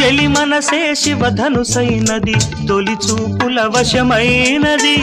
చెలి మనసే శివధనుసైనది తొలి చూపుల వశమైనది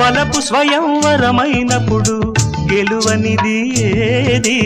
వలపు స్వయంవరమైనప్పుడు గెలువనిది ఏది?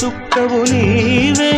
చుక్కవు నీవే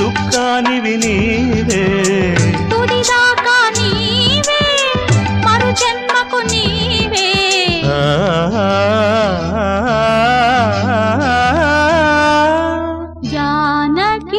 చుక్కానివి నీవే.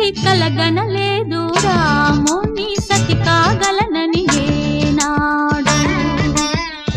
జానకి కలగనలేదు రాముని సతి కాగలనని ఏనాడు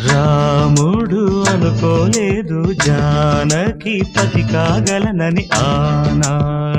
రాముడు అనుకోలేదు జానకి పతి కాగలనని ఆనాడు